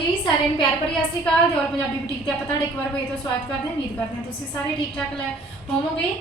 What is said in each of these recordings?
ਜੀ, ਸਾਰਿਆਂ ਨੂੰ ਪਿਆਰ ਭਰੀ ਸਤਿ ਸ਼੍ਰੀ ਅਕਾਲ। ਦਿਓਲ ਪੰਜਾਬੀ ਬੁਟੀਕ ਤੇ ਆਪਾਂ ਤੁਹਾਡੇ ਇੱਕ ਵਾਰ ਫੇਰ ਤੋਂ ਸਵਾਗਤ ਕਰਦੇ ਹਾਂ। ਉਮੀਦ ਕਰਦੇ ਹਾਂ ਤੁਸੀਂ ਸਾਰੇ ਠੀਕ ਠਾਕ ਲੈ ਹੋਵੋਗੇ।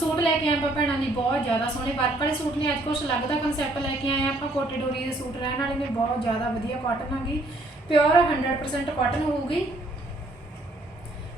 ਸੂਟ ਲੈ ਕੇ ਆਏ ਆਪਾਂ ਭੈਣਾਂ ਦੀ ਬਹੁਤ ਜ਼ਿਆਦਾ ਸੋਹਣੇ ਵਰਕ ਵਾਲੇ ਸੂਟ ਨੇ। ਅੱਜ ਕੁਛ ਅਲੱਗ ਦਾ ਕਨਸੈਪਟ ਲੈ ਕੇ ਆਏ ਆਪਾਂ। ਕੋਟੇ ਡੋਰੀ ਦੇ ਸੂਟ ਰਹਿਣ ਵਾਲੇ ਨੇ, ਬਹੁਤ ਜ਼ਿਆਦਾ ਵਧੀਆ ਕਾਟਨ ਹੈਗੀ ਪਿਓਰ 100% ਕਾਟਨ ਹੋਊਗੀ।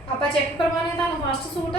ਆਪਾਂ ਚੈੱਕ ਕਰਵਾਉਣੇ ਤੁਹਾਨੂੰ ਫਸਟ ਸੂਟ।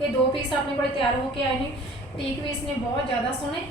ਇਹ ਦੋ ਪੀਸ ਆਪਣੇ ਕੋਲੇ ਤਿਆਰ ਹੋ ਕੇ ਆਏ ਨੇ। ਟੀਕ ਪੀਸ ਨੇ, ਬਹੁਤ ਜ਼ਿਆਦਾ ਸੋਹਣੇ।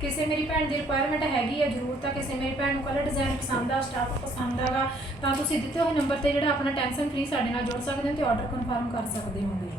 ਕਿਸੇ ਮੇਰੀ ਭੈਣ ਦੀ ਰਿਕੁਆਇਰਮੈਂਟ ਹੈਗੀ ਹੈ ਜ਼ਰੂਰ ਤਾਂ ਕਿਸੇ ਮੇਰੀ ਭੈਣ ਨੂੰ ਕਲਰ ਡਿਜ਼ਾਈਨ ਪਸੰਦ ਆ ਸਟਾਫ ਪਸੰਦ ਆਗਾ, ਤਾਂ ਤੁਸੀਂ ਦਿੱਤੇ ਹੋਏ ਨੰਬਰ ਤੇ ਜਿਹੜਾ ਆਪਣਾ ਟੈਨਸ਼ਨ ਫ੍ਰੀ ਸਾਡੇ ਨਾਲ ਜੁੜ ਸਕਦੇ ਹੋ ਤੇ ਆਰਡਰ ਕਨਫਰਮ ਕਰ ਸਕਦੇ ਹੋਗੇ।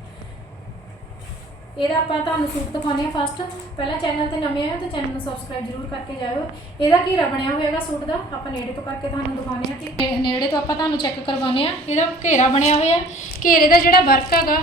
ਇਹਦਾ ਆਪਾਂ ਤੁਹਾਨੂੰ ਸੂਟ ਦਿਖਾਉਂਦੇ ਆ ਫਸਟ ਪਹਿਲਾਂ ਚੈਨਲ ਤੇ ਨਵੇਂ ਆਏ ਹੋ ਤਾਂ ਚੈਨਲ ਨੂੰ ਸਬਸਕ੍ਰਾਈਬ ਜ਼ਰੂਰ ਕਰਕੇ ਜਾਇਓ। ਇਹਦਾ ਘੇਰਾ ਬਣਿਆ ਹੋਇਆਗਾ ਸੂਟ ਦਾ? ਆਪਾਂ ਨੇੜੇ ਤੋਂ ਕਰਕੇ ਤੁਹਾਨੂੰ ਦਿਖਾਉਂਦੇ ਆ ਕਿ ਨੇੜੇ ਤੋਂ ਆਪਾਂ ਤੁਹਾਨੂੰ ਚੈੱਕ ਕਰਵਾਉਂਦੇ ਆ ਇਹਦਾ ਘੇਰਾ ਬਣਿਆ ਹੋਇਆ ਘੇਰੇ ਦਾ ਜਿਹੜਾ ਵਰਕ ਹੈਗਾ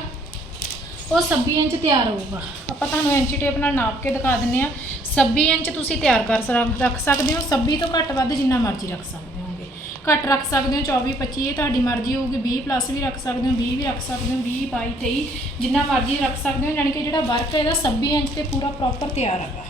ਉਹ 26 ਇੰਚ ਤਿਆਰ ਹੋਊਗਾ। ਆਪਾਂ ਤੁਹਾਨੂੰ ਇੰਚ ਟੇਪ ਨਾਲ ਨਾਪ ਕੇ ਦਿਖਾ ਦਿੰਨੇ ਆ 26 ਇੰਚ ਤੁਸੀਂ ਤਿਆਰ ਕਰ ਸਕ- ਰੱਖ ਸਕਦੇ ਹੋ। 26 ਤੋਂ ਘੱਟ ਵੱਧ ਜਿੰਨਾ ਮਰਜ਼ੀ ਰੱਖ ਸਕਦੇ ਹੋਗੇ। ਘੱਟ ਰੱਖ ਸਕਦੇ ਹੋ 24 25 ਇਹ ਤੁਹਾਡੀ ਮਰਜ਼ੀ ਹੋਊਗੀ। 20 ਪਲੱਸ ਵੀ ਰੱਖ ਸਕਦੇ ਹੋ 20 ਵੀ ਰੱਖ ਸਕਦੇ ਹੋ 20 22 23 ਜਿੰਨਾ ਮਰਜ਼ੀ ਰੱਖ ਸਕਦੇ ਹੋ। ਯਾਨੀ ਕਿ ਜਿਹੜਾ ਵਰਕ ਹੈ ਇਹਦਾ 26 ਇੰਚ ਤੇ ਪੂਰਾ ਪ੍ਰੋਪਰ ਤਿਆਰ ਹੈਗਾ।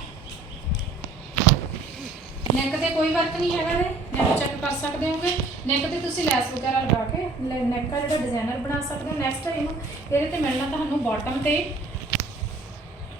ਨੈਕ ਤੇ ਕੋਈ ਵਰਕ ਨਹੀਂ ਹੈਗਾ ਇਹ। ਨੈਕ ਚੈੱਕ ਕਰ ਸਕਦੇ ਹੋਗੇ। ਨੈਕ ਤੇ ਤੁਸੀਂ ਲੈਸ ਵਗੈਰਾ ਲਗਾ ਕੇ ਨੈਕ ਦਾ ਜਿਹੜਾ ਡਿਜ਼ਾਈਨਰ ਬਣਾ ਸਕਦੇ ਹੋ। ਨੈਕਸਟ ਇਹਨੂੰ, ਇਹਦੇ ਤੇ ਮਿਲਣਾ ਤੁਹਾਨੂੰ ਬਾਟਮ ਤੇ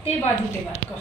ਤੇ ਬਾਜੂ ਤੇ ਵਰਕ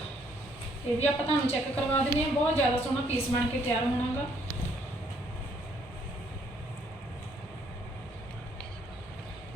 ਇਹ ਵੀ ਆਪਾਂ ਤੁਹਾਨੂੰ ਚੈੱਕ ਕਰਵਾ ਦਿੰਦੇ ਹਾਂ। ਬਹੁਤ ਜ਼ਿਆਦਾ ਸੋਹਣਾ ਪੀਸ ਬਣ ਕੇ ਤਿਆਰ ਹੋਣਾਗਾ।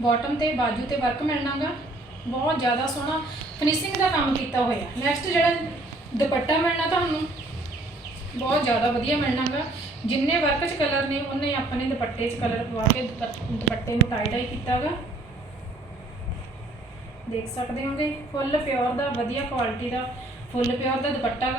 ਬਾਟਮ ਤੇ ਬਾਜੂ ਤੇ ਵਰਕ ਮਿਲਣਾਗਾ। ਬਹੁਤ ਜ਼ਿਆਦਾ ਸੋਹਣਾ ਫਿਨਿਸ਼ਿੰਗ ਦਾ ਕੰਮ ਕੀਤਾ ਹੋਇਆ। ਨੈਕਸਟ ਜਿਹੜਾ ਦੁਪੱਟਾ ਮਿਲਣਾ ਤੁਹਾਨੂੰ ਬਹੁਤ ਜ਼ਿਆਦਾ ਵਧੀਆ ਮਿਲਣਾਗਾ ਜਿੰਨੇ ਵਰਕ ਚ ਕਲਰ ਨੇ, ਉਹਨੇ ਆਪਣੇ ਦੁਪੱਟੇ ਚ ਕਲਰ ਪਵਾ ਕੇ ਦੁਪੱਟ- ਦੁਪੱਟੇ ਨੂੰ ਟਾਈ ਡਾਈ ਕੀਤਾਗਾ ਦੇਖ ਸਕਦੇ ਹੋਗੇ ਫੁੱਲ ਪਿਓਰ ਦਾ, ਵਧੀਆ ਕੁਆਲਿਟੀ ਦਾ ਫੁੱਲ ਪਿਓਰ ਦਾ ਦੁਪੱਟਾ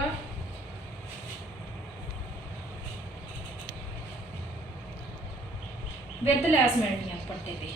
ਵਿਦ ਲੈਸ ਮਿਲਣੀ ਆ ਦੁਪੱਟੇ ਤੇ।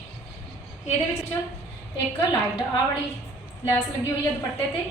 ਇਹਦੇ ਵਿੱਚ ਇੱਕ ਲਾਈਟ ਆ ਵਾਲੀ ਲੈਸ ਲੱਗੀ ਹੋਈ ਹੈ ਦੁਪੱਟੇ ਤੇ।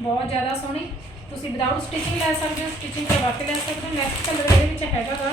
ਬਹੁਤ ਜ਼ਿਆਦਾ ਸੋਹਣੀ। ਤੁਸੀਂ ਵਿਦਆਊਟ ਸਟਿਚਿੰਗ ਲੈ ਸਕਦੇ ਹੋ ਸਟਿਚਿੰਗ ਕਰਵਾ ਕੇ ਲੈ ਸਕਦੇ ਹੋ ਨੈਕਸਟ ਕਲਰ ਇਹਦੇ ਵਿੱਚ ਹੈਗਾ ਗਾ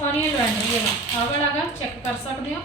ਔਨੀਅਨ ਲੈਂਡਰੀ ਵਾਲਾ, ਆਹ ਵਾਲਾ ਗਾ ਚੈੱਕ ਕਰ ਸਕਦੇ ਹੋ।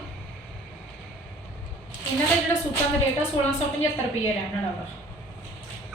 ਇਹਨਾਂ ਦਾ ਜਿਹੜਾ ਸੂਟਾਂ ਦਾ ਰੇਟ ਆ 1675 ਰੁਪਏ ਰਹਿਣ ਵਾਲਾ ਵਾ।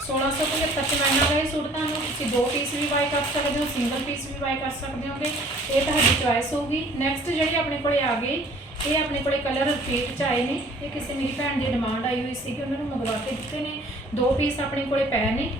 1675 ਚ ਮਿਲਣਾ ਵਾ ਇਹ ਸੂਟ ਤੁਹਾਨੂੰ, ਤੁਸੀਂ ਦੋ ਪੀਸ ਵੀ ਬਾਈ ਕਰ ਸਕਦੇ ਹੋ ਸਿੰਗਲ ਪੀਸ ਵੀ ਬਾਈ ਕਰ ਸਕਦੇ ਹੋਗੇ, ਇਹ ਤੁਹਾਡੀ ਚੁਆਇਸ ਹੋਊਗੀ। ਨੈਕਸਟ ਜਿਹੜੇ ਆਪਣੇ ਕੋਲੇ ਆ ਗਏ ਇਹ ਆਪਣੇ ਕੋਲੇ ਕਲਰ ਰਿਪੀਟ ਚ ਆਏ ਨੇ। ਇਹ ਕਿਸੇ ਮੇਰੀ ਭੈਣ ਦੀ ਡਿਮਾਂਡ ਆਈ ਹੋਈ ਸੀ ਕਿ ਉਹਨਾਂ ਨੂੰ ਮੰਗਵਾ ਕੇ ਦਿੱਤੇ ਨੇ। ਦੋ ਪੀਸ ਆਪਣੇ ਕੋਲੇ ਪਏ ਨੇ।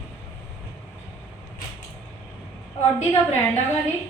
ਆਡੀ ਦਾ ਬ੍ਰਾਂਡ ਹੈਗਾ ਇਹ।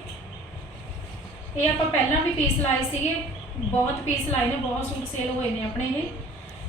ਇਹ ਆਪਾਂ ਪਹਿਲਾਂ ਵੀ ਪੀਸ ਲਾਏ ਸੀਗੇ। ਬਹੁਤ ਪੀਸ ਲਾਏ ਨੇ, ਬਹੁਤ ਸੂਟ ਸੇਲ ਹੋਏ ਨੇ ਆਪਣੇ ਇਹ।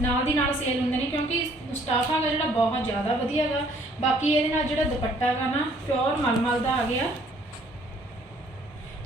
ਨਾਲ ਦੀ ਨਾਲ ਸੇਲ ਹੁੰਦੇ ਨੇ, ਕਿਉਂਕਿ ਸਟਾਫ ਹੈਗਾ ਜਿਹੜਾ ਬਹੁਤ ਜ਼ਿਆਦਾ ਵਧੀਆ ਹੈਗਾ ਬਾਕੀ ਇਹਦੇ ਨਾਲ ਜਿਹੜਾ ਦੁਪੱਟਾ ਹੈਗਾ ਨਾ ਪਿਓਰ ਮਲਮਲ ਦਾ ਆ ਗਿਆ।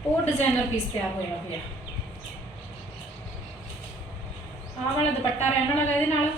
ਉਹ ਡਿਜ਼ਾਈਨਰ ਪੀਸ ਤਿਆਰ ਹੋਇਆ ਹੋਇਆ। ਆਹ ਵਾਲਾ ਦੁਪੱਟਾ ਰਹਿਣ ਵਾਲਾ ਗਾ ਇਹਦੇ ਨਾਲ।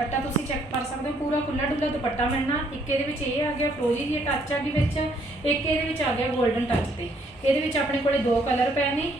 ਦੁਪੱਟਾ ਤੁਸੀਂ ਚੈੱਕ ਕਰ ਸਕਦੇ ਹੋ, ਪੂਰਾ ਖੁੱਲਾ ਡੁੱਲਾ ਦੁਪੱਟਾ ਮਿਲਣਾ ਇੱਕ ਇਹਦੇ ਵਿੱਚ ਇਹ ਆ ਗਿਆ ਫਰੋਜੀ ਦੀ ਟੱਚ ਆ ਗਈ ਵਿੱਚ, ਇੱਕ ਇਹਦੇ ਵਿੱਚ ਆ ਗਿਆ 골ਡਨ ਟੱਚ ਤੇ। ਇਹਦੇ ਵਿੱਚ ਆਪਣੇ ਕੋਲੇ ਦੋ ਕਲਰ ਪਏ ਨੇ।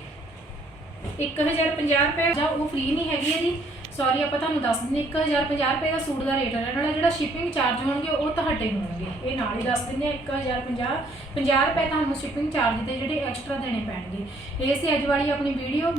1050 ਰੁਪਏ ਜਾਂ ਉਹ ਫ੍ਰੀ ਨਹੀਂ ਹੈਗੀ ਇਹਦੀ। ਸੌਰੀ ਆਪਾਂ ਤੁਹਾਨੂੰ ਦੱਸ ਦਿੰਦੇ 1050 ਰੁਪਏ ਦਾ ਸੂਟ ਦਾ ਰੇਟ ਰਹਿਣ ਵਾਲਾ ਜਿਹੜਾ ਸ਼ਿਪਿੰਗ ਚਾਰਜ ਹੋਣਗੇ, ਉਹ ਤੁਹਾਡੇ ਹੋਣਗੇ। ਇਹ ਨਾਲ ਹੀ ਦੱਸ ਦਿੰਦੇ ਆ 1050 50 ਰੁਪਏ ਤੁਹਾਨੂੰ ਸ਼ਿਪਿੰਗ ਚਾਰਜ ਦੇ ਜਿਹੜੇ ਐਕਸਟਰਾ ਦੇਣੇ ਪੈਣਗੇ। ਇਹ ਸੀ ਅੱਜ ਵਾਲੀ ਆਪਣੀ ਵੀਡੀਓ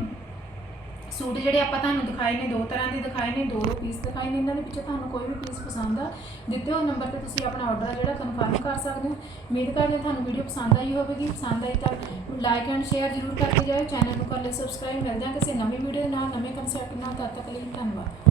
ਸੂਟ ਜਿਹੜੇ ਆਪਾਂ ਤੁਹਾਨੂੰ ਦਿਖਾਏ ਨੇ, ਦੋ ਤਰ੍ਹਾਂ ਦੇ ਦਿਖਾਏ ਨੇ, ਦੋ ਪੀਸ ਦਿਖਾਏ ਨੇ, ਇਹਨਾਂ ਦੇ ਵਿੱਚੋਂ ਤੁਹਾਨੂੰ ਕੋਈ ਵੀ ਪੀਸ ਪਸੰਦ ਆ, ਦਿੱਤੇ ਹੋਏ ਨੰਬਰ ਤੇ ਤੁਸੀਂ ਆਪਣਾ ਆਰਡਰ ਜਿਹੜਾ ਕਨਫਰਮ ਕਰ ਸਕਦੇ ਹੋ। ਉਮੀਦ ਕਰਦੇ ਹਾਂ ਤੁਹਾਨੂੰ ਵੀਡੀਓ ਪਸੰਦ ਆਈ ਹੋਵੇਗੀ। ਪਸੰਦ ਆਈ ਤਾਂ ਲਾਈਕ ਐਂਡ ਸ਼ੇਅਰ ਜ਼ਰੂਰ ਕਰਕੇ ਜਾਇਓ। ਚੈਨਲ ਨੂੰ ਕਰ ਲਿਓ ਸਬਸਕ੍ਰਾਈਬ ਮਿਲਦੇ ਹਾਂ ਕਿਸੇ ਨਵੀਂ ਵੀਡੀਓ ਨਾਲ। ਨਵੇਂ ਕਨਸੈਪਟ ਨਾਲ। ਤਦ ਤੱਕ ਲਈ ਧੰਨਵਾਦ।